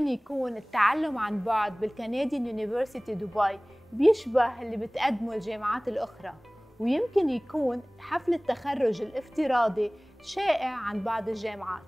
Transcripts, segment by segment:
يمكن يكون التعلم عن بعد بالكنديان يونيفرسيتي دبي بيشبه اللي بتقدمه الجامعات الأخرى ويمكن يكون حفل التخرج الافتراضي شائع عن بعض الجامعات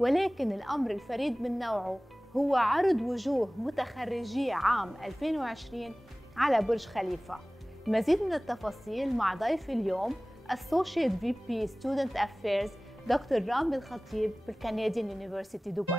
ولكن الأمر الفريد من نوعه هو عرض وجوه متخرجي عام 2020 على برج خليفة. مزيد من التفاصيل مع ضيف اليوم Associate VP Student Affairs دكتور رامي الخطيب بال Canadian University دبي.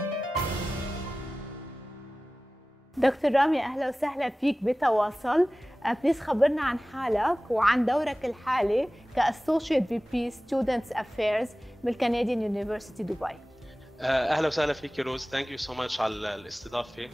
دكتور رامي أهلا وسهلا فيك بتواصل. please خبرنا عن حالك وعن دورك الحالي ك Associate VP Students Affairs بال Canadian University دبي أهلا وسهلا فيك روز. thank you so much على الاستضافة.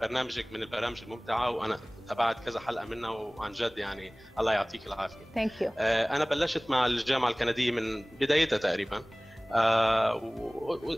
برنامجك من البرامج الممتعة وأنا تابعت كذا حلقة منها وعن جد يعني الله يعطيك العافية. thank you أنا بلشت مع الجامعة الكندية من بدايتها تقريبا.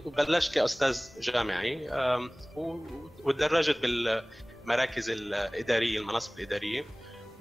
وبلشت كأستاذ جامعي وتدرجت بالمراكز الإدارية المناصب الإدارية.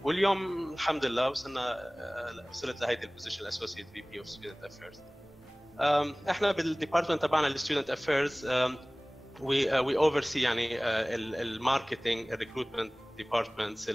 واليوم الحمد لله وصلنا وصلت لهيدي ال position ال Associate VP of Student Affairs إحنا بال department تبعنا ال Student Affairs we we oversee يعني ال marketing ال recruitment departments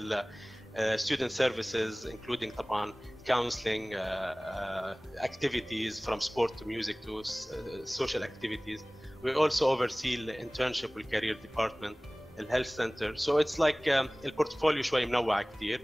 student services including طبعا counseling uh, uh, activities from sport to music to uh, social activities we also oversee the internship والcareer department الهيلث سنتر so it's like uh, البورتفوليو شوي منوع كثير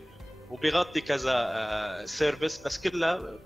وبيغطي كذا سيرفيس بس كلها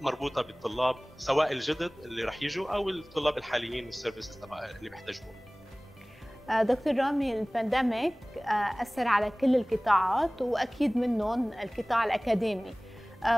مربوطه بالطلاب سواء الجدد اللي رح يجوا او الطلاب الحاليين والسيرفيسز تبع اللي بيحتاجوها دكتور رامي ال pandemic أثر على كل القطاعات وأكيد منهم القطاع الأكاديمي.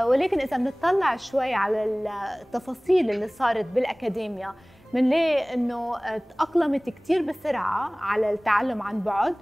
ولكن إذا بنطلع شوي على التفاصيل اللي صارت بالاكاديميا بنلاقي إنه تأقلمت كثير بسرعة على التعلم عن بعد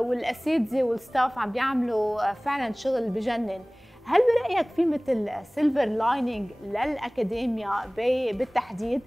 والأساتذة وال staff عم بيعملوا فعلا شغل بجنن. هل برأيك في مثل silver lining لل academia بالتحديد؟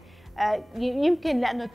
يمكن لأنه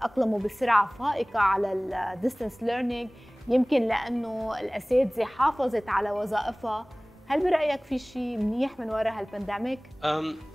تأقلموا بسرعة فائقة على ال distance learning يمكن لأنه الأساتذة حافظت على وظائفها. هل برأيك في شيء منيح من وراء هال pandemic؟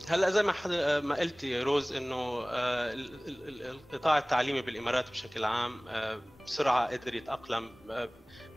هلأ زي ما ما قلتي روز إنه القطاع التعليمي بالإمارات بشكل عام بسرعة قدر يتأقلم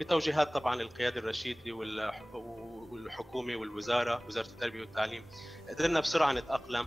بتوجيهات طبعا القيادة الرشيدة والحكومة والوزارة وزارة التربية والتعليم. قدرنا بسرعة نتأقلم.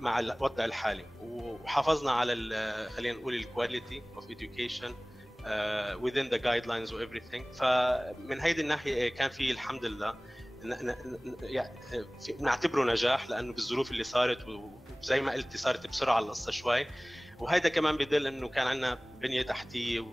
مع الوضع الحالي. وحافظنا على خلينا نقول ال quality of education within the guidelines و everything. فمن هيدي الناحية كان في الحمد لله نعتبره نجاح لأنه بالظروف اللي صارت وزي ما قلتي صارت بسرعة القصة شوي. وهذا كمان بدل إنه كان عندنا بنية تحتية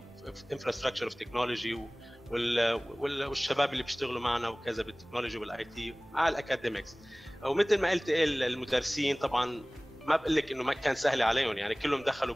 infrastructure of technology والشباب اللي بيشتغلوا معنا وكذا بال technology وال IT مع ال academics ومثل ما قلت المدرسين طبعا ما بقول لك إنه ما كان سهل عليهم. يعني كلهم دخلوا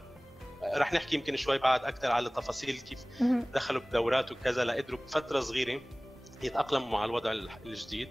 رح نحكي يمكن شوي بعد أكثر على تفاصيل كيف دخلوا بدورات وكذا لقدروا بفترة صغيرة يتأقلموا مع الوضع الجديد.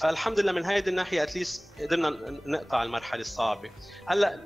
فالحمد لله من هذه الناحية at least قدرنا نقطع المرحلة الصعبة. هلأ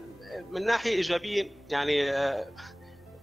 من ناحية إيجابية يعني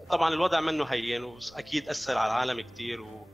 طبعا الوضع منه هين وأكيد أثر على العالم كثير و...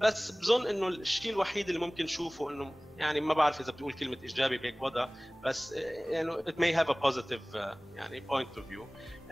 بس بظن إنه الشيء الوحيد اللي ممكن نشوفه إنه يعني ما بعرف إذا بتقول كلمة إيجابي بهيك وضع بس يعني it may have a positive يعني point of view.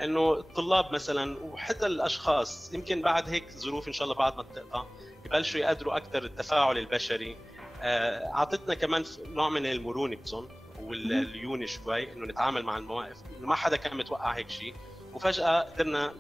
إنه الطلاب مثلا وحتى الأشخاص يمكن بعد هيك ظروف إن شاء الله بعد ما تقطع يبلشوا يقدروا أكثر التفاعل البشري. أعطتنا كمان نوع من المرونه بظن والليونة شوي إنه نتعامل مع المواقف. إنه ما حدا كان متوقع هيك شيء وفجأة قدرنا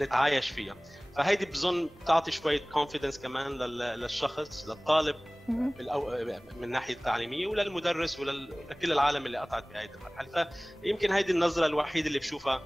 نتعايش فيها. فهيدي بظن بتعطي شوية confidence كمان للشخص للطالب. من الناحيه التعليميه وللمدرس ولكل العالم اللي قطعت بهيدي المرحلة. فيمكن هيدي النظرة الوحيدة اللي بشوفها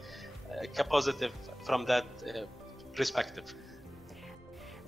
ك positive from that perspective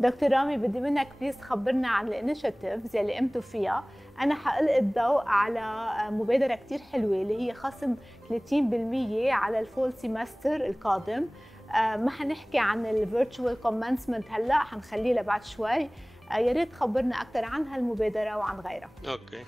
دكتور رامي بدي منك please تخبرنا عن ال initiatives يلي قمتوا فيها. أنا حألقي الضوء على مبادرة كثير حلوة اللي هي خصم 30% على ال fall semester القادم. ما حنحكي عن ال virtual commencement هلأ حنخليه لبعد شوي. يا ريت تخبرنا أكثر عن هالمبادرة وعن غيرها. Okay.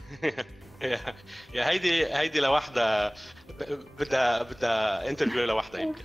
Yeah هيدي هيدي لوحدها بدها بدها interview لوحدها يمكن.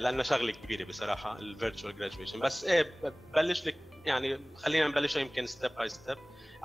لانها شغلة كبيرة بصراحة ال virtual graduation بس إيه ببلش لك يعني خلينا نبلشها يمكن step by step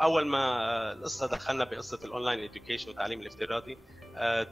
أول ما القصة دخلنا بقصة ال online education والتعليم الافتراضي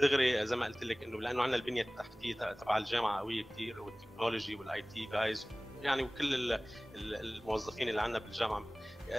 دغري زي ما قلت لك إنه لأنه عندنا البنية التحتية تبع الجامعة قوية كثير وال technology وال IT guys يعني وكل الموظفين اللي عندنا بالجامعة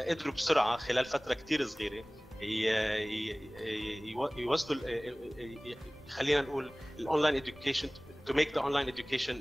قدروا بسرعة خلال فترة كثير صغيرة يوصلوا خلينا نقول ال online education to make the online education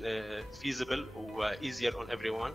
feasible و easier on everyone.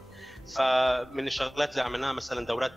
فمن الشغلات اللي عملناها مثلا دورات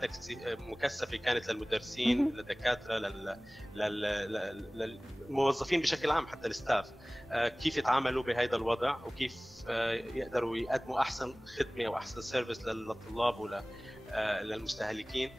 مكثفة كانت للمدرسين للدكاترة لل... لل... للموظفين بشكل عام حتى ال staff. كيف يتعاملوا بهذا الوضع وكيف يقدروا يقدموا أحسن خدمة واحسن service للطلاب ول للمستهلكين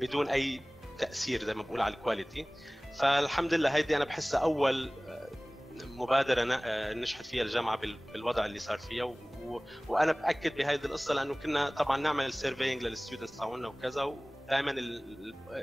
بدون أي تأثير زي ما بقول على ال quality فالحمد لله هيدي أنا بحسها أول مبادرة نجحت فيها الجامعة بالوضع اللي صار فيها و... وأنا بأكد بهذه القصة لأنه كنا طبعا نعمل surveying لل students تاعونا وكذا ودائما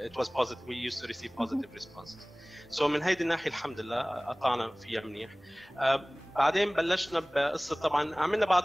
it was positive we used to receive positive responses. so so من هيدي الناحية الحمد لله قطعنا فيها منيح. uh, بعدين بلشنا بقصة طبعا عملنا بعض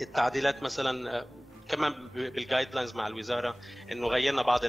التعديلات مثلا كمان بال guidelines مع الوزارة إنه غيرنا بعض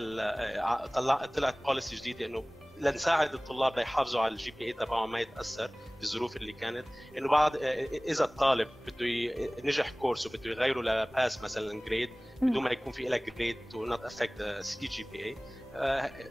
طلع طلعت policy جديدة إنه لنساعد الطلاب ليحافظوا على ال GPA تبعهم ما يتأثر بالظروف اللي كانت. إنه بعض إذا الطالب بده نجح course وبده يغيره ل pass مثلا grade بدون ما يكون في لها grade to not affect CGPA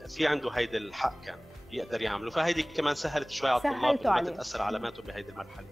في عنده هيدا الحق كان يقدر يعمله. فهيدي كمان سهلت شوي على الطلاب ما تتاثر علاماتهم بهيدي المرحلة.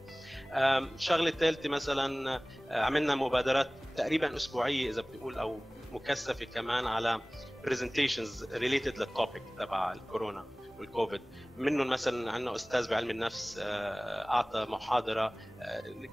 الشغله الثالثه مثلا عملنا مبادرات تقريبا أسبوعية إذا بتقول أو مكثفة كمان على presentations related لل topic تبع الكورونا. والكوفيد. منهم مثلا عندنا أستاذ بعلم النفس أعطى محاضرة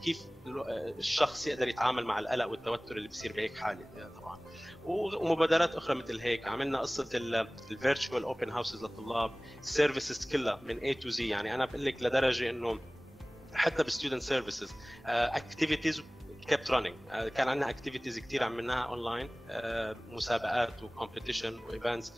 كيف الشخص يقدر يتعامل مع القلق والتوتر اللي بصير بهيك حالة طبعا. ومبادرات أخرى مثل هيك. عملنا قصة ال virtual open houses للطلاب ال services كلها من A to Z يعني أنا بقول لك لدرجة إنه حتى بال student services activities kept running كان عندنا activities كثير عملناها اونلاين مسابقات و competition و events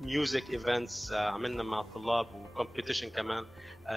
music events عملنا مع الطلاب و competition كمان.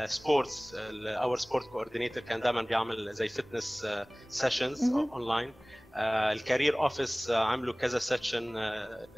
sports our sport coordinator كان دائما بيعمل زي fitness sessions online ال career office عملوا كذا session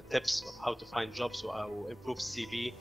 tips how to find jobs أو improve ال CV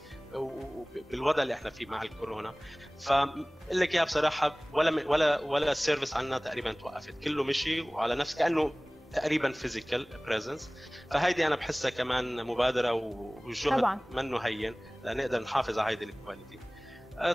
بالوضع اللي إحنا فيه مع الكورونا. فاقول لك اياها بصراحة ولا ولا ولا ال service عندنا تقريبا توقفت. كله مشي وعلى نفس كأنه تقريبا physical presence فهيدي أنا بحسها كمان مبادرة وجهد منه هين لنقدر نحافظ على هيدي ال quality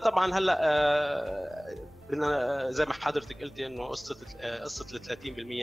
طبعا هلأ بدنا زي ما حضرتك قلتي إنه قصة قصة ال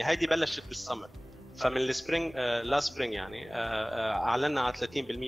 30% هيدي بلشت بالسمر. فمن ال spring لا spring يعني أعلنا على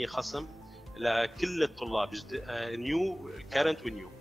30% خصم لكل الطلاب. new current و new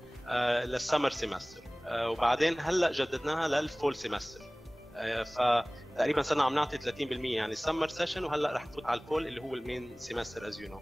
لل summer semester وبعدين هلأ جددناها لل fall semester فتقريبا صرنا عم نعطي 30% يعني summer session وهلأ رح تفوت على ال fall اللي هو ال main semester as you know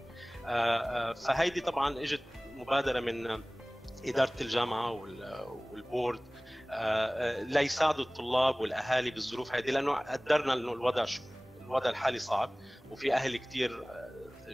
فهيدي طبعا إجت مبادرة من إدارة الجامعة وال board ليساعدوا الطلاب والأهالي بالظروف هذه لأنه قدرنا إنه الوضع شو الوضع الحالي صعب وفي أهل كثير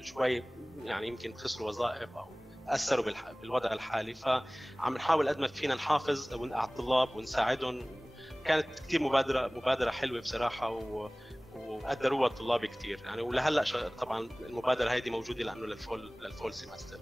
شوي يعني يمكن خسروا وظائف أو أثروا بالوضع الحالي. فعم نحاول قد ما فينا نحافظ على الطلاب ونساعدهم كانت كثير مبادره مبادرة حلوة بصراحة و وقدروها الطلاب كثير يعني ولهلأ طبعا المبادرة هيدي موجودة لأنه لل fall لل fall semester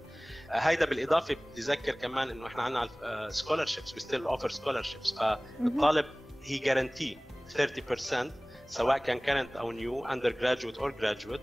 هيدا بالإضافة بتذكر كمان إنه إحنا عندنا scholarships we still offer scholarships فالطالب he guarantee 30% سواء كان current أو new undergraduate or graduate و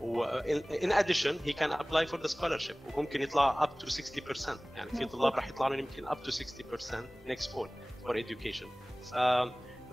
in addition he can apply for the scholarship وممكن يطلع up to 60% يعني في طلاب رح يطلعوا يمكن up to 60% next fall for education.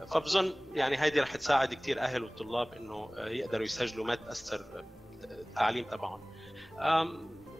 فبظن يعني هيدي رح تساعد كثير أهل والطلاب إنه يقدروا يسجلوا ما تاثر التعليم تبعهم.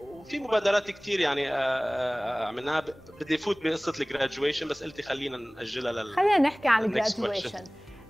وفي مبادرات كثير يعني عملناها. بدي فوت بقصة الجراجويشن بس قلتي خلينا نأجلها لل خلينا نحكي عن الجراجويشن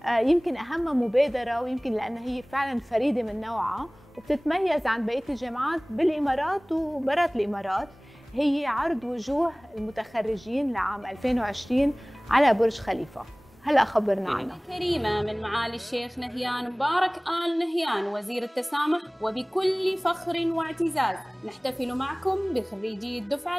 يمكن أهم مبادرة ويمكن لأنها هي فعلا فريدة من نوعها وبتتميز عن بقية الجامعات بالإمارات وبرات الإمارات. هي عرض وجوه المتخرجين لعام 2020 على برج خليفة. هلا خبرنا عنها. كريمة من معالي الشيخ نهيان مبارك آل نهيان وزير التسامح وبكل فخر واعتزاز نحتفل معكم بخريجي الدفعة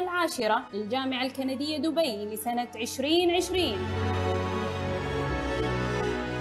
العاشرة للجامعة الكندية دبي لسنة 2020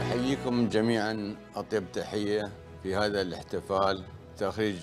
أحييكم جميعا أطيب تحية في هذا الاحتفال تخريج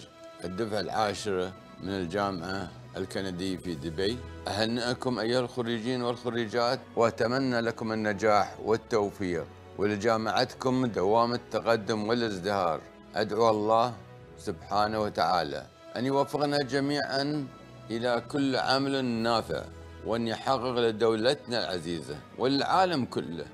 الدفعة العاشرة من الجامعة الكندي في دبي. أهنئكم أيها الخريجين والخريجات وأتمنى لكم النجاح والتوفيق ولجامعتكم دوام التقدم والازدهار. أدعو الله سبحانه وتعالى أن يوفقنا جميعا إلى كل عمل نافع وأن يحقق لدولتنا العزيزة والعالم كله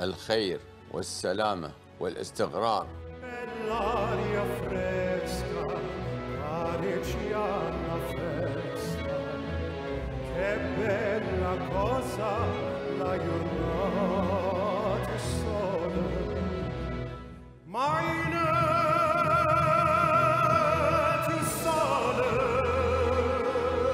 الخير والسلامة والاستقرار. Fresca, bella cosa la giornata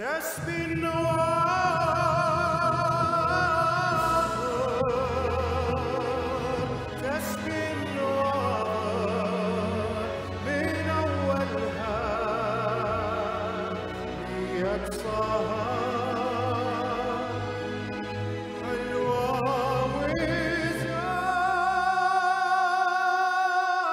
There's been no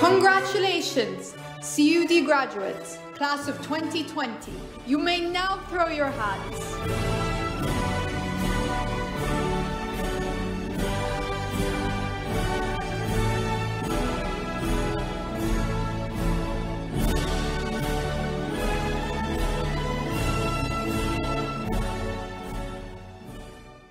Congratulations, CUD graduates, class of 2020. You may now throw your hats.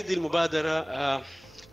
هذه المبادرة آه،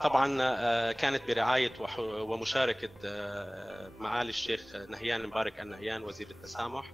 طبعا آه، كانت برعاية ومشاركة آه، معالي الشيخ نهيان مبارك النهيان وزير التسامح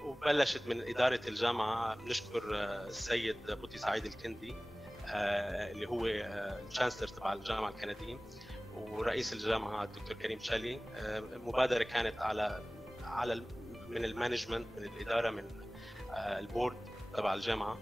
وبلشت من إدارة الجامعة نشكر السيد بطي سعيد الكندي اللي هو ال chancellor تبع الجامعة الكندية ورئيس الجامعة الدكتور كريم شالي آه، مبادرة كانت على على من ال management من الإدارة من البورد تبع الجامعة.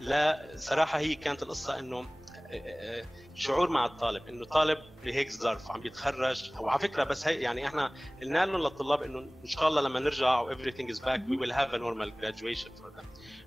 لا صراحة هي كانت القصة إنه آه، شعور مع الطالب إنه طالب بهيك ظرف عم بيتخرج وعلى فكرة بس هي يعني إحنا قلنا لهم للطلاب إنه إن شاء الله لما نرجع و everything is back we will have a normal graduation for them.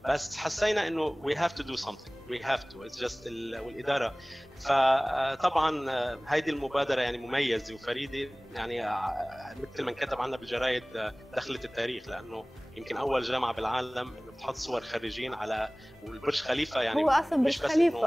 بس حسينا إنه we have to do something we have to it's just ال- والإدارة. فطبعا هيدي المبادرة يعني مميزة وفريدة يعني آه، مثل ما انكتب عنها بالجرايد آه، دخلت التاريخ لأنه يمكن أول جامعة بالعالم إنه بتحط صور خريجين على والبرج خليفة يعني هو أصلا برج خليفة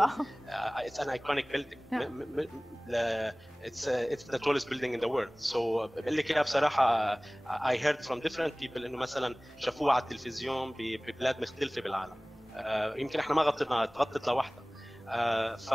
م- م- ل- it's uh, it's the tallest building in the world. So بقول لك اياها بصراحة I heard from different people إنه مثلا شافوها على التلفزيون ببلاد مختلفة بالعالم. Uh, يمكن إحنا ما غطينا تغطت لوحدها. Uh, ف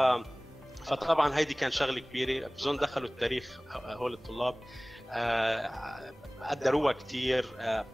فطبعا هيدي كان شغلة كبيرة بظن دخلوا التاريخ هول الطلاب آه، قدروها كثير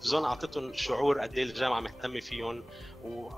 بظن أعطتهم شعور قد إيه الجامعة مهتمة فيهم. و...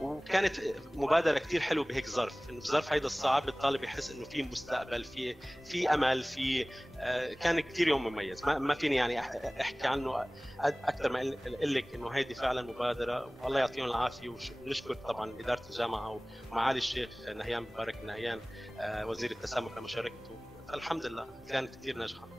وكانت مبادرة كثير حلوة بهيك ظرف. إنه بظرف هيدا الصعب الطالب يحس إنه في مستقبل في في أمل في آه، كان كثير يوم مميز. ما, ما فيني يعني أحكي عنه أكثر ما أقول لك إنه هيدي فعلا مبادرة. والله يعطيهم العافية. ونشكر طبعا إدارة الجامعة ومعالي الشيخ نهيان مبارك نهيان آه، وزير التسامح لمشاركته. الحمد لله كانت كثير ناجحة.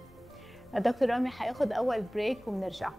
دكتور رامي حياخد أول break وبنرجع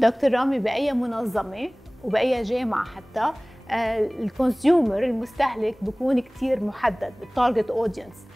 دكتور رامي بأي منظمة وبأي جامعة حتى آه، ال consumer المستهلك بيكون كتير محدد ال target audience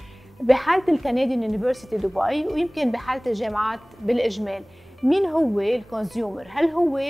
بحالة ال Canadian University دبي ويمكن بحالة الجامعات بالإجمال مين هو ال consumer هل هو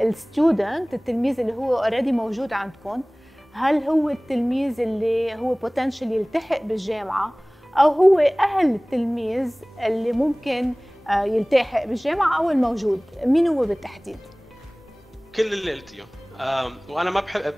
ال student التلميذ اللي هو already موجود عندكم؟ هل هو التلميذ اللي هو potential يلتحق بالجامعة أو هو أهل التلميذ اللي ممكن آه، يلتحق بالجامعة أو الموجود؟ مين هو بالتحديد؟ كل اللي قلتيه آم، وأنا ما بحب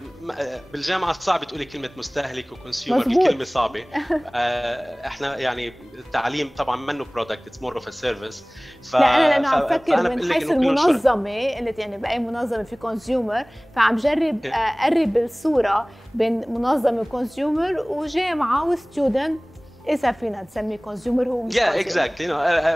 بالجامعة صعب تقولي كلمة مستهلك و consumer. الكلمة صعبة آه، إحنا يعني التعليم طبعا منه product it's more of service ف... لا أنا لأنه عم فكر من حيث. المنظمة قلت يعني بأي منظمة في consumer فعم جرب إيه. آه، اقرب الصورة بين منظمة consumer وجامعة و student إذا فينا نسميه consumer هو مش يا. exactly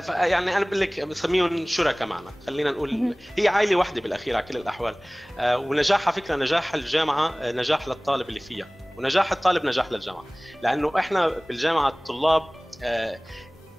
يعني أنا بقول لك بسميهم شركاء معنا. خلينا نقول. هي عائلة واحدة بالأخير على كل الأحوال. آه، ونجاح على فكرة نجاح الجامعة نجاح للطالب اللي فيها. ونجاح الطالب نجاح للجامعة. لأنه إحنا بالجامعة الطلاب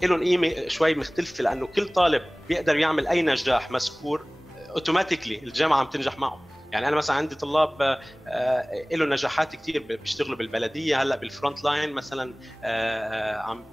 لهم قيمة شوي مختلفة لأنه كل طالب بيقدر يعمل أي نجاح مذكور automatically الجامعة عم تنجح معه. يعني أنا مثلا عندي طلاب آه، آه، لهم نجاحات كثير بيشتغلوا بالبلدية. هلأ بال front line مثلا آه، عم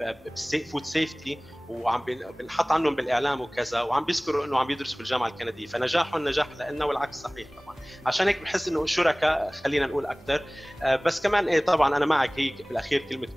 food safety وعم بن- بنحط عنهم بالإعلام وكذا وعم بيذكروا إنه عم يدرسوا بالجامعة الكندية. فنجاحهم نجاح لنا والعكس صحيح طبعا. عشان هيك بحس إنه شركاء خلينا نقول أكثر بس كمان إيه طبعا أنا معك هي بالأخير كلمة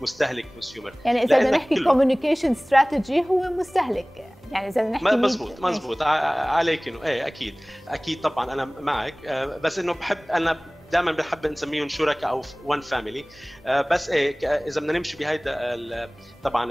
مستهلك consumer يعني إذا بدنا نحكي. communication strategy هو مستهلك. يعني إذا نحكي مزبوط مزبوط. ع- عليك إنه إيه أكيد. أكيد طبعا أنا معك. آه، بس إنه بحب أنا دائما بحب نسميهم شركاء أو one family بس إيه إذا بدنا نمشي بهيدا طبعا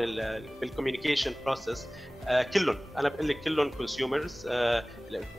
بال communication process كلهم أنا بقول لك كلهم consumers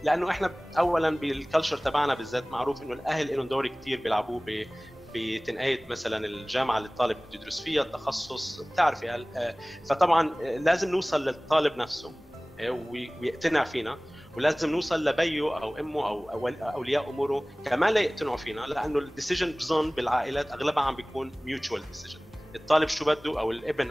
لأنه إحنا اولا بال culture تبعنا بالذات معروف إنه الأهل لهم دور كثير بيلعبوه ب بتنقية مثلا الجامعة اللي الطالب بده يدرس فيها التخصص بتعرفي آه، فطبعا آه، لازم نوصل للطالب نفسه. آه، ويقتنع فينا ولازم نوصل لبيه أو أمه أو أولياء أموره كمان لا يقتنعوا فينا لأنه ال decision بظن بالعائلات أغلبها عم بيكون mutual decision الطالب شو بده أو الابن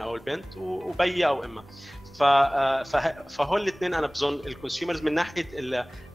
أو البنت و- وبي أو أمها. آه، فه- فهول الاثنين أنا بظن ال consumers من ناحية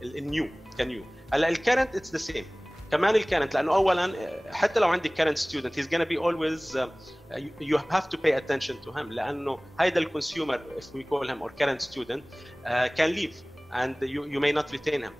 ال new ك new. هلأ ال current it's the same كمان ال current لأنه اولا حتى لو عندك current student he's gonna be always you have to pay attention to him لأنه هيدا ال consumer if we call him our current student can leave and you may not retain him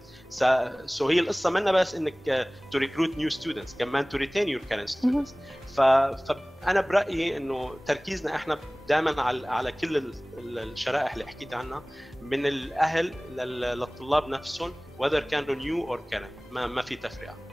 so هي القصة منا بس إنك to recruit new students كمان to retain your current students فانا برأيي إنه تركيزنا إحنا دائما على على كل الشرائح اللي حكيت عنها من الأهل للطلاب نفسهم whether كانوا new or current ما في تفرقة.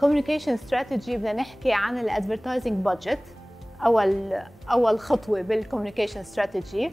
communication strategy بدنا نحكي عن ال advertising budget اول أول خطوة بال communication strategy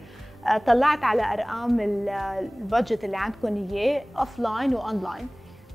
طلعت على أرقام ال- ال budget اللي عندكم إياه offline و online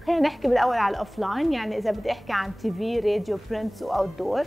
خلينا نحكي بالأول على ال offline يعني إذا بدي أحكي عن TV radio prints و outdoor ال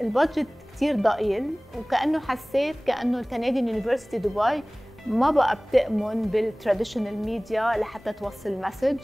budget كثير ضئيل وكأنه حسيت كأنه ال Canadian University دبي ما بقى بتأمن بال traditional media لحتى توصل message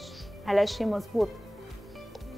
هل هالشيء مزبوط.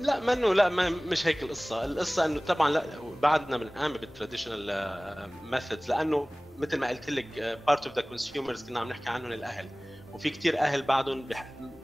لا منه لا ما مش هيك القصة، القصة إنه طبعا لا بعدنا بنآمن بال traditional methods لأنه مثل ما قلت لك part of the consumers كنا عم نحكي عنهم الأهل. وفي كتير أهل بعدهم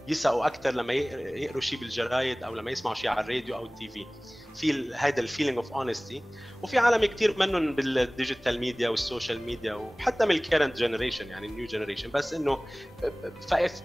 بيثقوا أكثر لما يق- يقروا شيء بالجرايد أو لما يسمعوا شيء على الراديو أو ال TV. في هيدا ال feeling of honesty وفي عالم كتير منهم بال digital media وال social media وحتى من ال current generation يعني ال new generation بس إنه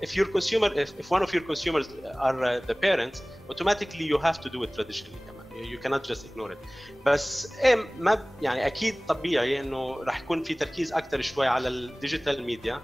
if, your consumer if, if one of your consumers are uh, the parents automatically you have to do it كمان. You cannot just ignore it. بس إيه ما يعني أكيد طبيعي إنه رح يكون في تركيز أكثر شوي على ال digital media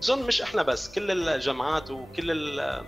بظن مش إحنا بس كل الجامعات وكل ال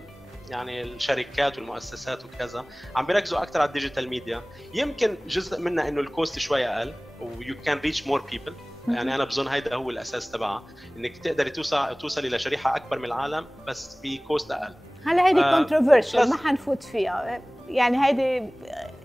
يعني الشركات والمؤسسات وكذا عم بيركزوا أكثر على ال digital media. يمكن جزء منها إنه ال cost شوي أقل و you can reach more people يعني أنا بظن هيدا هو الأساس تبعها إنك تقدري توصل توصلي لشريحة أكبر من العالم بس ب cost أقل. هلا هيدي آه، controversial ما حنفوت فيها. يعني هيدي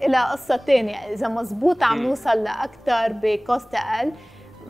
لها قصة تانية. إذا مزبوط عم. نوصل لأكثر ب cost أقل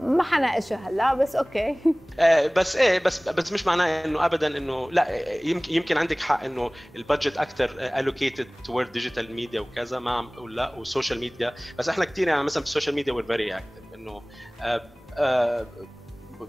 ما حناقشها هلا بس okay. آه، بس إيه بس بس مش معناه إنه ابدا إنه لا يمكن يمكن عندك حق إنه ال budget أكثر allocated toward digital media وكذا ما عم بقول لا و social media. بس إحنا كثير يعني مثلا بال social media we're very active إنه آه، آه،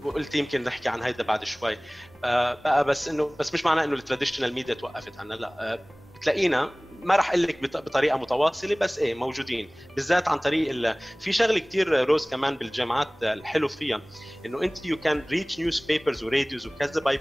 قلت يمكن نحكي عن هيدا بعد شوي. آه، بقى بس إنه بس مش معناه إنه ال traditional media توقفت عنا لا. آه، بتلاقينا ما راح أقول لك بط- بطريقة متواصلة بس إيه موجودين. بالذات عن طريق ال... في شغلة كثير روز كمان بالجامعات الحلو فيها إنه أنت you can reach newspapers و radios وكذا by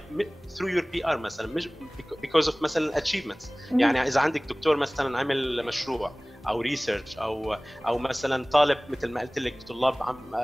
through your PR مثلا مش because of مثلا achievements يعني إذا عندك دكتور مثلا عمل مشروع أو research أو أو مثلا طالب مثل ما قلت لك طلاب عم آه،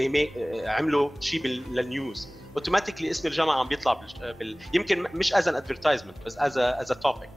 آه، عملوا شيء لل news. automatically اسم الجامعة عم بيطلع بال... بال... يمكن مش as an advertisement بس as as topic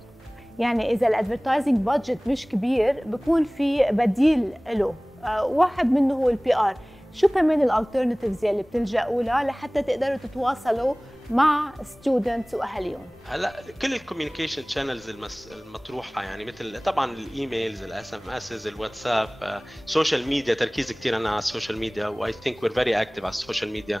يعني إذا ال advertising budget مش كبير بكون في بديل له. آه، واحد منه هو ال PR شو كمان ال alternatives يلي بتلجأوا لها لحتى تقدروا تتواصلوا مع students وأهاليهم؟ هلا كل ال communication channels المطروحة يعني مثل طبعا ال emails ال SMS الواتساب social media تركيز كثير أنا على ال social media و I think we're very active على ال social media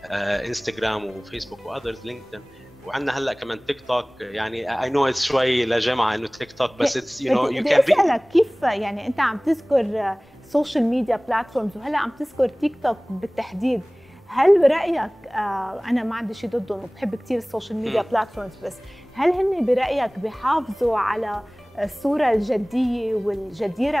انستغرام وفيسبوك و others لينكدين وعندنا هلأ كمان تيك توك يعني I know it's شوي لجامعة إنه تيك توك بس it's you know you بدي كان اسالك كيف يعني أنت عم تذكر social media platforms وهلأ عم تذكر تيك توك بالتحديد هل برأيك آه أنا ما عندي شيء ضدهم وبحب كثير ال social media. platforms بس هل هن برأيك بيحافظوا على الصورة الجدية والجديرة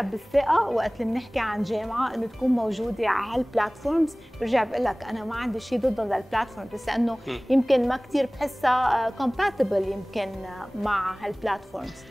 بالثقة. وقت اللي بنحكي عن جامعة إنه تكون موجودة على هال platforms برجع بقول لك أنا ما عندي شيء ضدهم لل platform بس إنه. يمكن ما كثير بحسها compatible يمكن مع هال platforms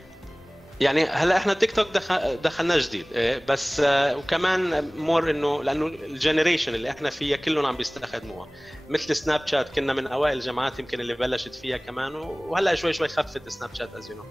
يعني هلا إحنا تيك توك دخل دخلناه جديد إيه، بس آه، وكمان more إنه لأنه ال generation اللي إحنا فيها كلهم عم بيستخدموها مثل سناب شات كنا من أوائل الجامعات يمكن اللي بلشت فيها كمان وهلا شوي شوي خفت سناب شات as you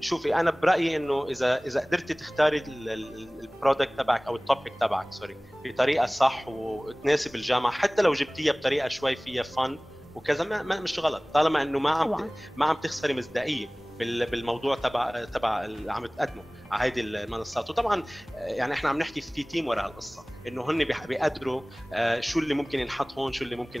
شوفي أنا برأيي إنه إذا إذا قدرتي تختاري ال product تبعك أو ال topic تبعك sorry بطريقة صح وتناسب الجامعة حتى لو جبتيها بطريقة شوي فيها فن وكذا ما مش غلط طالما إنه ما عم ما عم تخسري مصداقية. بالموضوع تبع تبع اللي عم تقدمه على هيدي المنصات. وطبعا يعني إحنا عم نحكي في team ورا هالقصه إنه هن بيقدروا آه، شو اللي ممكن ينحط هون شو اللي ممكن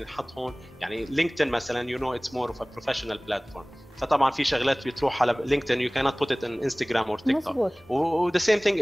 ينحط هون. يعني لينكدين مثلا you know it's more of a professional platform فطبعا في شغلات بتروح على لينكدين يو كانت بوت ات ان انستغرام اور تيك توك وذا سيم ثينج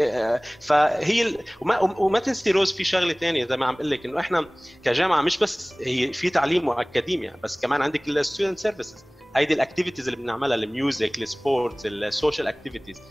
فهي ال- وما وما تنسي روز في شغلة ثانية زي ما عم بقول لك إنه إحنا كجامعة مش بس هي في تعليم وأكاديميا بس كمان عندك ال student services هيدي ال activities اللي بنعملها ال music ال sports ال social activities.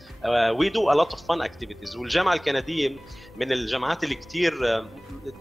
we do a lot of fun activities والجامعة الكندية من الجامعات اللي كثير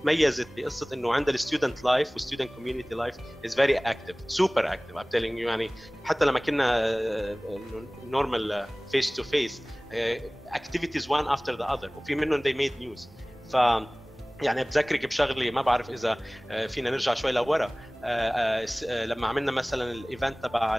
تميزت بقصة إنه عندها ال student life وال student community life is very active super active I'm telling you يعني حتى لما كنا normal face to face activities one after the other وفي منهم they made news. ف يعني بذكرك بشغله ما بعرف إذا آه، فينا نرجع شوي لورا. آه، آه، لما عملنا مثلا ال event تبع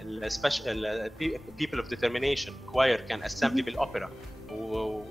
ال special people of determination choir كان assembly بالاوبرا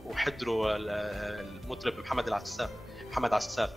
وحضروا ال- المطرب محمد العساف محمد عساف.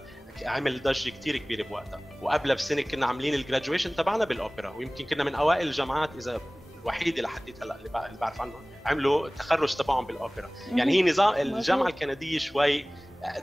عمل ضجة كثير كبيرة بوقتها. وقبلها بسنة كنا عاملين الجراجويشن تبعنا بالاوبرا ويمكن كنا من أوائل الجامعات إذا الوحيدة لحديت هلا اللي بعرف عنهم عملوا التخرج تبعهم بالاوبرا يعني هي نظام الجامعة الكندية شوي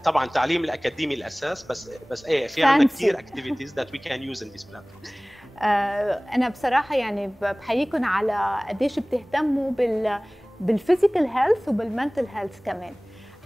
طبعا تعليم الأكاديمي الأساس بس بس إيه في عندنا. كثير activities we can use in these platforms آه، أنا بصراحة يعني بحييكم على قديش بتهتموا بال بال physical health وبال mental health كمان.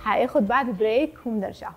حاخد بعد break وبنرجع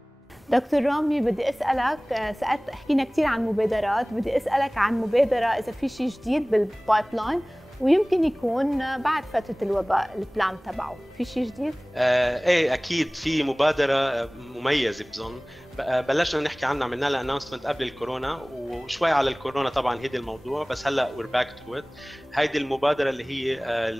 دكتور رامي بدي أسألك آه، سألت حكينا كثير عن مبادرات بدي أسألك عن مبادرة إذا في شيء جديد بال pipeline ويمكن يكون آه، بعد فترة الوباء ال plan تبعه. في شيء جديد؟ آه إيه أكيد في مبادرة آه، مميزة بظن. بلشنا نحكي عنها عملنا لها announcement قبل الكورونا وشوي على الكورونا طبعا هيدي الموضوع بس هلأ we're back to it هيدي المبادرة اللي هي ال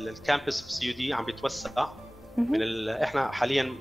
campus في CUD عم بيتوسع من ال... إحنا حاليا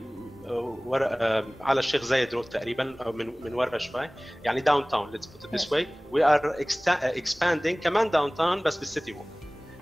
ورا آه، على الشيخ زايد road تقريبا أو من من ورا شوي. يعني downtown let's put this way we are expanding كمان downtown بس بال City Walk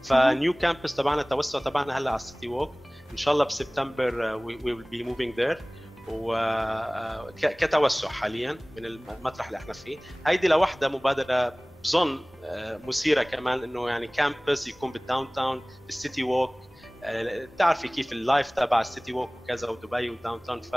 ف new campus تبعنا التوسع تبعنا هلأ على ال City Walk إن شاء الله بسبتمبر we will be moving there وكتوسع حاليا من المطرح اللي إحنا فيه. هيدي لوحدها مبادرة بظن آه، مثيرة كمان إنه يعني campus يكون بال downtown بال City Walk بتعرفي كيف ال life تبع ال City Walk وكذا ودبي و Downtown ف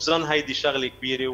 بظن هيدي شغلة كبيرة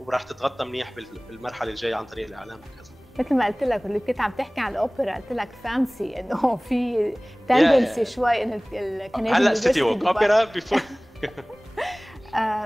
وراح تتغطى منيح بال- بالمرحلة الجاية عن طريق الإعلام وكذا. مثل ما قلت لك اللي كنت عم تحكي عن الأوبرا قلت لك fancy إنه في tendency شوي انه ال Canadian هلأ ال City Walk أوبرا بيفوت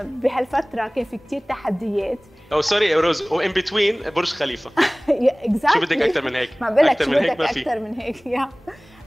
بهالفترة كان في كثير تحديات. أو sorry روز one between برج خليفة. شو بدك أكثر من هيك؟ ما بقول لك شو من هيك بدك. أكثر من هيك يا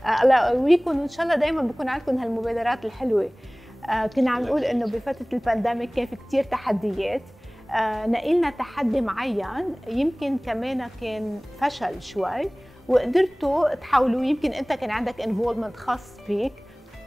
الله يقويكم وان شاء الله دائما بكون عندكم هالمبادرات الحلوة. آه، كنا عم نقول إنه بفترة ال pandemic كان في كثير تحديات. آه، نقلنا تحدي معين يمكن كمان كان فشل شوي وقدرتوا تحولوا يمكن أنت كان عندك involvement خاص فيك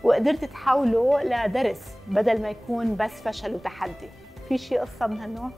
وقدرت تحوله لدرس بدل ما يكون بس فشل وتحدي. في شيء قصة من هالنوع؟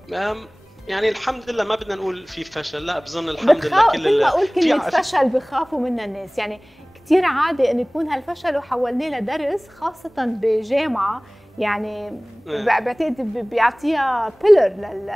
يعني الحمد لله ما بدنا نقول في فشل لا بظن الحمد لله كل كل ما أقول كلمة فشل بخافوا منها الناس. يعني كثير عادي انه يكون هالفشل وحولناه لدرس خاصة بجامعة يعني إيه. بعتقد بيعطيها pillar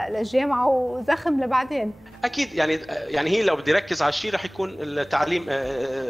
للجامعة وزخم لبعدين. أكيد يعني يعني هي لو بدي ركز على شيء رح يكون التعليم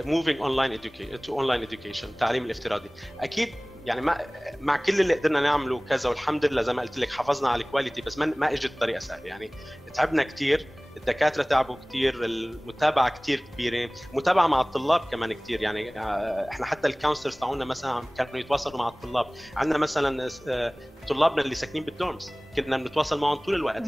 moving online to online education التعليم الافتراضي. أكيد يعني ما مع كل اللي قدرنا نعمله كذا والحمد لله زي ما قلت لك حافظنا على ال quality بس ما ما إجت بطريقة سهلة. يعني تعبنا كثير الدكاترة تعبوا كثير المتابعة كثير كبيرة المتابعه مع الطلاب كمان كثير يعني آه، إحنا حتى ال counselors تاعونا مثلا كانوا يتواصلوا مع الطلاب. عندنا مثلا آه، طلابنا اللي ساكنين بال dorms كنا بنتواصل معهم طول الوقت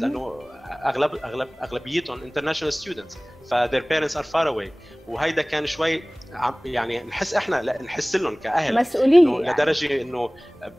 لأنه اغلب اغلب أغلبيتهم international students ف their parents are far away وهيدا كان شوي يعني نحس إحنا لا نحس لهم كأهل. مسؤوليه يعني. لدرجة إنه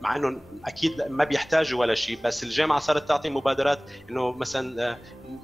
مع إنه أكيد ما بيحتاجوا ولا شيء بس الجامعة صارت تعطي مبادرات إنه مثلا آه،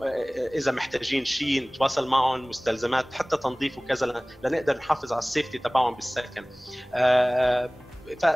آه، إذا محتاجين شيء نتواصل معهم مستلزمات حتى تنظيف وكذا لنقدر نحافظ على ال safety تبعهم بالسكن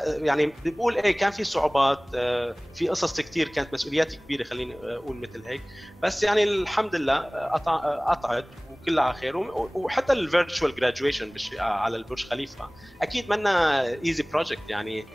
يعني بقول إيه كان في صعوبات آه، في قصص كثير كانت مسؤوليات كبيرة خليني أقول مثل هيك. بس يعني الحمد لله آه، آه، قطعت وكلها على خير. وحتى ال virtual graduation على البرج خليفة. أكيد منا easy project يعني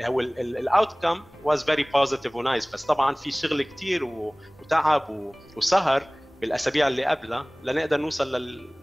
هو ال outcome was very positive و nice بس طبعا في شغل كثير وتعب وسهر بالأسابيع اللي قبلها لنقدر نوصل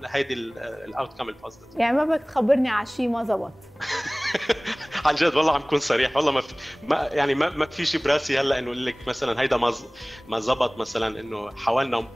لهيدي ال outcome ال positive يعني ما بدك تخبرني على شيء ما زبط. عن جد والله عم كون صريح. والله ما في ما يعني ما, ما في شيء براسي هلأ إنه أقول لك مثلا هيدا ما ز- ما زبط مثلا إنه حاولنا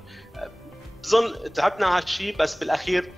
بظن تعبنا على شيء بس بالأخير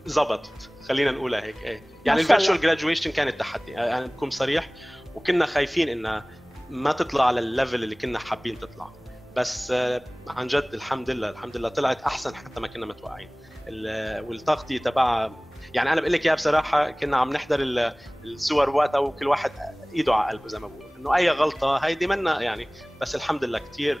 زبطت خلينا نقولها هيك. إيه. يعني. ال virtual graduation كانت تحدي أنا بكون صريح وكنا خايفين انها ما تطلع على ال level اللي كنا حابين تطلع. بس آه، عن جد الحمد لله الحمد لله طلعت أحسن حتى ما كنا متوقعين. ال- والتغطية تبعها يعني أنا بقول لك إياها بصراحة كنا عم نحضر ال- الصور وقتها وكل واحد إيده على قلبه زي ما بقول. إنه أي غلطة هيدي منا يعني بس الحمد لله كثير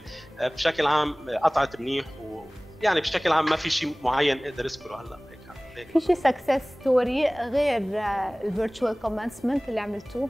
بشكل عام قطعت منيح ويعني بشكل عام ما في شيء معين أقدر اذكره هلأ. هيك هيك. في شيء success story غير ال virtual commencement اللي عملتوه؟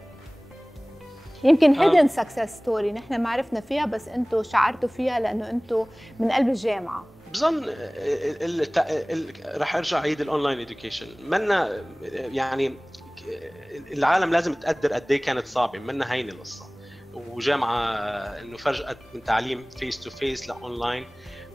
يمكن آه. هيدن success story نحن ما عرفنا فيها بس أنتم شعرتوا فيها لأنه أنتم من قلب الجامعة. بظن ال- ال- ال- رح ارجع عيد ال online education منا يعني العالم لازم تقدر قد إيه كانت صعبة. منا هينه القصة. وجامعة إنه فجاه من تعليم face to face ل online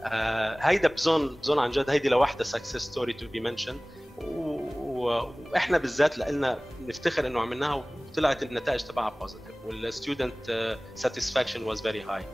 آه، هيدا بظن بظن عن جد هيدي لوحدها success story to be mentioned وإحنا بالذات لنا نفتخر إنه عملناها وطلعت النتائج تبعها positive وال student satisfaction was very high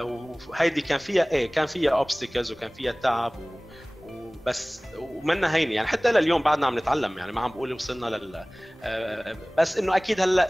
وهيدي كان فيها إيه كان فيها obstacles وكان فيها تعب و وبس ومنا هينة. يعني حتى لليوم بعدنا عم نتعلم يعني ما عم بقول وصلنا لل آه، بس إنه أكيد هلأ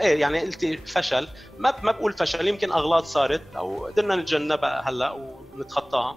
إيه يعني قلتي فشل. ما ما بقول فشل يمكن أغلاط صارت أو قدرنا نتجنبها هلأ ونتخطاها.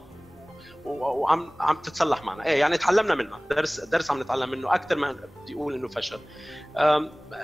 وعم عم تتصلح معنا. إيه يعني تعلمنا منها. درس درس عم نتعلم منه أكثر ما بدي أقول إنه فشل.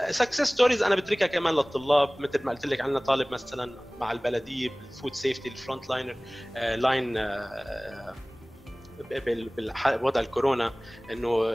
success stories أنا بتركها كمان للطلاب مثل ما قلت لك عندنا طالب مثلا مع البلدية بال food safety ال front liner line بالوضع الكورونا إنه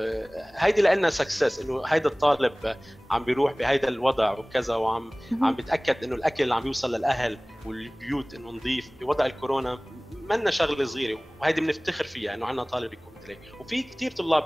هيدي لنا سكسس إنه هيدا الطالب عم بيروح بهيدا الوضع وكذا وعم عم بيتأكد إنه الأكل اللي عم بيوصل للأهل والبيوت إنه نظيف بوضع الكورونا منا شغلة صغيرة وهيدي بنفتخر فيها إنه عندنا طالب يكون مثل وفي كثير طلاب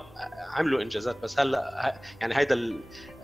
عملوا إنجازات بس هلأ يعني هيدا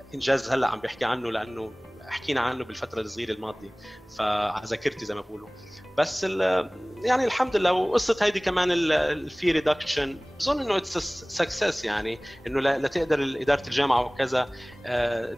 الانجاز هلأ عم بيحكي عنه لأنه حكينا عنه بالفترة الصغيره الماضية فعلى ذاكرتي زي ما بقولوا. بس يعني الحمد لله وقصة هيدي كمان ال fee reduction بظن إنه it's success يعني إنه لتقدر إدارة الجامعة وكذا آه،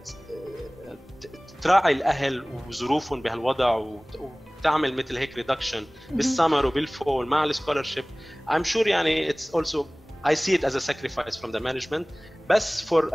تراعي الأهل وظروفهم بهالوضع وت- وتعمل مثل هيك reduction بال summer وبال fall مع ال scholarship I'm sure يعني it's also I see it as a sacrifice from the management. بس for uh,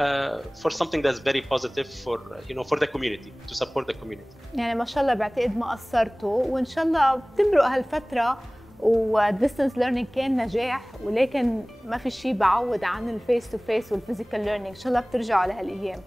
for something that's very positive for you know for the community to support the community. يعني ما شاء الله بعتقد ما قصرتوا وإن شاء الله بتمرق هالفترة وال distance learning كان نجاح ولكن ما في شيء بعوض عن ال face to face وال physical learning إن شاء الله بترجعوا لهالأيام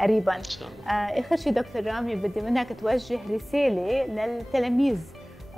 قريبا. إن شاء الله. آه، آخر شيء دكتور رامي بدي منك توجه رسالة للتلاميذ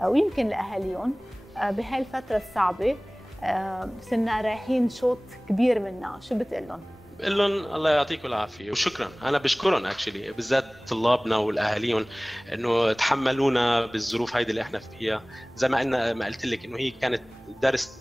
آه، ويمكن لأهاليهم آه، بهاي الفترة الصعبة آه، صرنا رايحين شوط كبير منها. شو بتقول لهم؟ بقول لهم الله يعطيكم العافية وشكرا. أنا بشكرهم actually بالذات طلابنا والأهاليهم إنه تحملونا بالظروف هيدي اللي إحنا فيها. زي ما قلنا ما قلت لك إنه هي كانت درس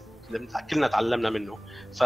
كلنا تعلمنا منه. ف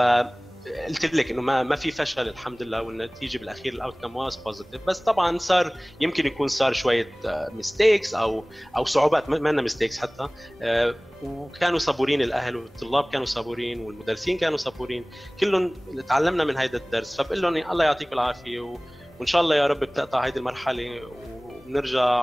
قلت لك إنه ما ما في فشل الحمد لله والنتيجة بالأخير ال outcome was positive بس طبعا صار يمكن يكون صار شوية mistakes أو أو صعوبات ما لنا mistakes حتى. آه، وكانوا صبورين الأهل والطلاب كانوا صبورين والمدرسين كانوا صبورين كلهم تعلمنا من هذا الدرس. فبقول لهم الله يعطيكم العافية و... وإن شاء الله يا رب بتقطع هذه المرحلة ونرجع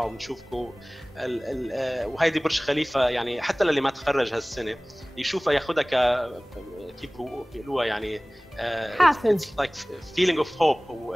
ونشوفكم ال... ال... آه، وهيدي برج خليفة يعني حتى للي ما تخرج هالسنة يشوفها ياخذها ك كيف بيقولوها يعني حافز. like feeling of hope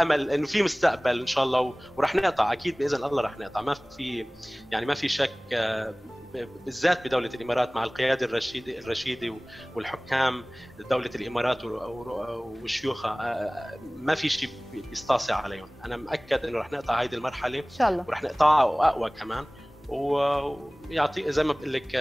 أمل إنه في مستقبل إن شاء الله. ورح نقطع أكيد بإذن الله رح نقطع ما في يعني ما في شك آه، بالذات بدولة الإمارات مع القيادة الرشيدة الرشيدة والحكام دولة الإمارات وشيوخها ما في شيء بيستعصي عليهم. أنا مأكد إنه رح نقطع هذه المرحلة إن شاء الله. ورح نقطعها وأقوى كمان. ويعطي زي ما بقول لك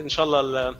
إن شاء الله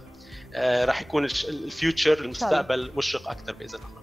رح يكون الفيوتشر المستقبل مشرق أكثر بإذن الله.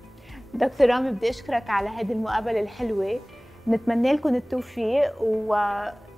دكتور رامي بدي أشكرك على هذه المقابلة الحلوة. نتمنى لكم التوفيق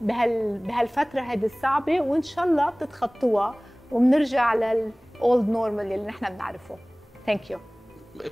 وبهال بهالفترة هذه الصعبة وإن شاء الله بتتخطوها وبنرجع لل old normal اللي نحن بنعرفه. ثانك يو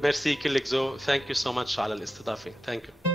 ميرسي كلك زو. ثانك يو سو ماتش على الاستضافة. ثانك يو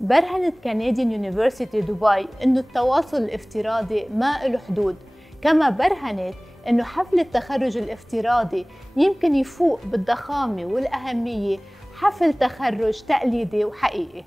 برهنت كنديان يونيفرسيتي دبي إنه التواصل الافتراضي ما له حدود. كما برهنت إنه حفل التخرج الافتراضي يمكن يفوق بالضخامة والأهمية حفل تخرج تقليدي وحقيقي.